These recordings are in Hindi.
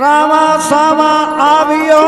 રામા સામા આવ્યો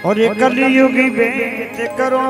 और ये कलयुगी बेत करो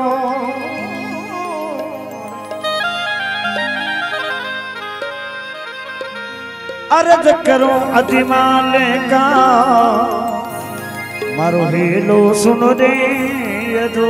अर्ज करो अतिमाले का मारो हेलो सुनो रे यदो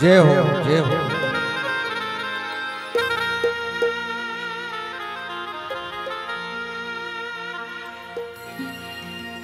जय हो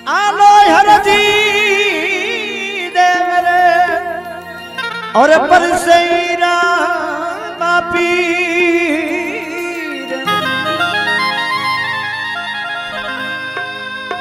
आलो हरजी देव रे और परसैरा बापी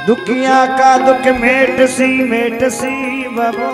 दुखिया का दुख मेट सी मेट सी बबो।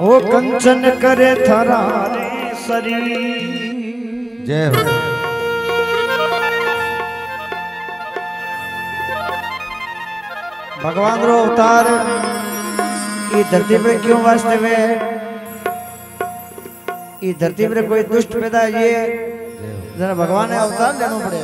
ओ कंचन करे थरारे सरी जय हो। भगवान रो अवतार। ई धरती पे क्यों वास्ते हुए धरती पे कोई दुष्ट पैदा ये जरा भगवान ने अवतार लेना पड़े।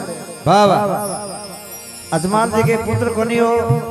वाह अजमाल जी के पुत्र कोनी हो?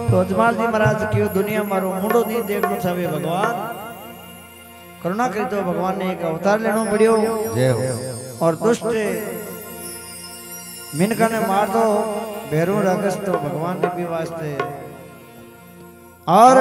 तो अजमाल जी महाराज क्यों दुनिया मारो मुंडो नहीं देखनो छावे भगवान? करुणा करी तो भगवान ने एक अवतार लेना पड़ियो। हो। और दुष्ट मिनका ने मार दो। भैरव रागस तो भगवान ने भी वास्ते और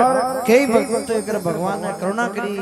कई भक्त एक भगवान ने करुणा करी।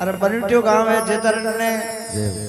अरे बनिटियो गाँव है जेतरण ने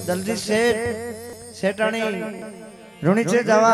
जल्दी सेठ, सेठानी, रुणी से जावा।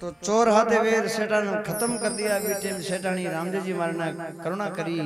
तो चोर हाथे वेर सेठान खत्म कर दिया, बीते में सेठानी रामदेव जी मारना करुणा करी।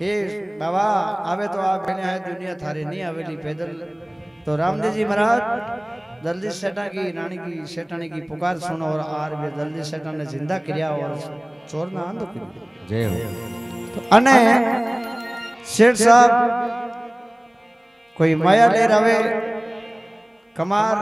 हे बाबा, आवे तो आप है दुनिया थारे नहीं आवेली पैदल। तो रामदेव जी महाराज दलजीत सेठा की रानी की सेठानी की पुकार सुन और आर वे दलजीत सेठा ने ज़िंदा किया और चोर ना आंधो किया। जय हो। तो अने सेठ साहब कोई माया ले रवे कमार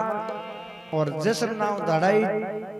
और जसर नाव धड़ाई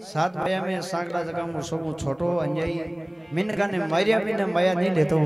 सात माया में सांगला जगह में सब छोटो अंजाई मिन कने मारिया भी ने माया नहीं लेतो।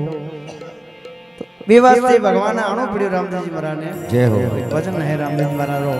तो बेवास्ते भगवान आणो पड़ियो रामदेव जी महाराज ने। जय हो। भजन है रामदेव जी महाराज रो।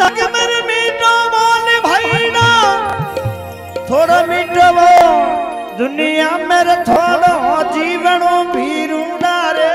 धके मेरे मीठो बोले भाईना। थोड़ा मीठो वो दुनिया मेरे थोड़ो जीवनो भीरू रे।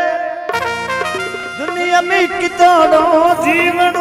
दुनिया में कितनो जीवनो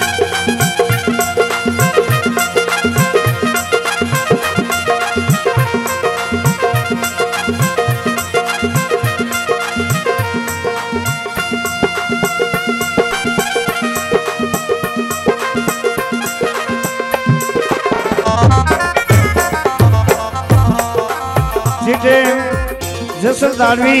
जसर दाड़वी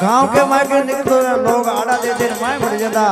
गाँव के माय के निकल लोग आड़ा दे दे माय बढ़ जाता।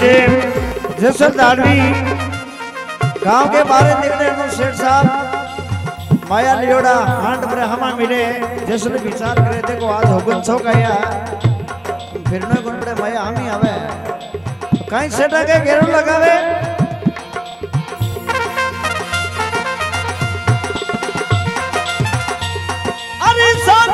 बेटे जसर दाड़वी गाँव के बारे निर्णय शेर साहब, माया लियोड़ा हांड ब्रह्मा मिले जसन विचार करे थे आज होगन छो गया फिर गुंडे माया हम ही आवे तो कहीं सेटा के घेरो लगावे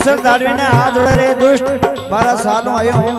કેસર દાડવીને હાથ જોડે રે, દુષ્ટ. મારા સાનું આવ્યો હું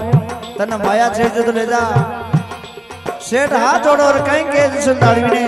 તને માયા છે તો લેજા શેઠ હાથ જોડો કઈ કે કેસર દાડવીને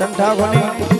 ઠંડા ભણી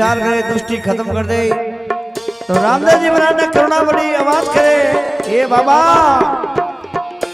विचार करे दुष्टि खत्म कर दे। तो रामदेव जी महाराज ने करुणा बड़ी आवाज़ करे, ये बाबा,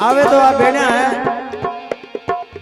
आवे तो आप बेणिया है।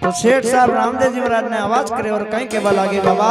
तो सेठ साहब रामदेव जी महाराज ने आवाज़ करे और कहीं के बल आगे बाबा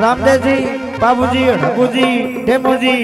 रामदेव जी बाबूजी हबूजी डेमोजी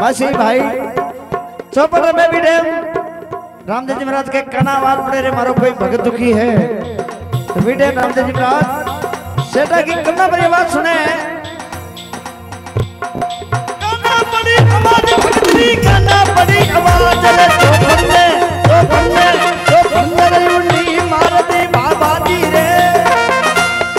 मासी भाई, चौपट में भी डेम रामदेव जी महाराज के कना बात पड़े रे, मारो कोई भगत दुखी है। तो भी डेम रामदेव जी महाराज, सेठा की कन्ना बड़ी बात सुने। कन्ना बड़ी आवाज़ कन्ना बड़ी आवाज़ रे चौपट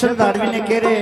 पोषण दारवी ने केरे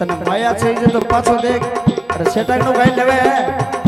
तन माया चाहिए तो पाँचों देख अरे सेटाइनो गाय लगे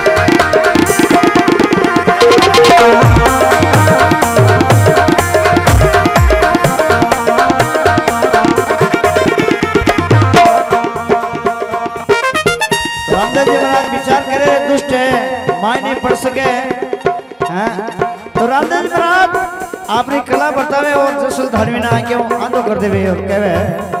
आंदो कर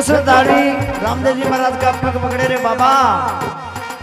जसदारी रामदेव जी महाराज का पग पकड़े रे बाबा।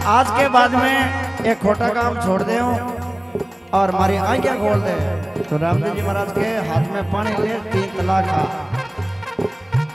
आज के बाद में एक खोटा काम छोड़ दे और हमारी आँखें खोल दे। तो रामदेव जी महाराज के हाथ में पानी ले, तीन तलाक का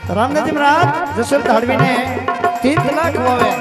तो रामदेव जी महाराज जसवंत धाड़वी ने तीन तलाक हुए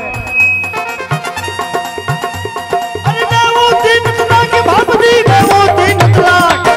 अरे मैं वो तीन तलाक की बात भी मैं वो तीन तलाक।